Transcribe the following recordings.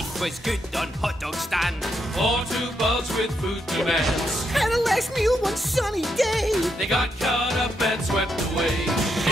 life was good on hot dog stand. Or two bugs with food demands. Had a last meal one sunny day. They got caught up and swept away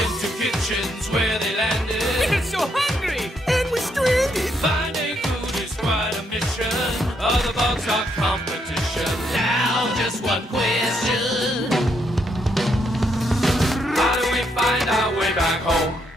into kitchens where they landed. We're so hungry and we're stranded. Finding food is quite a mission. Other bugs are competition. Now just one question. How do we find our way back home?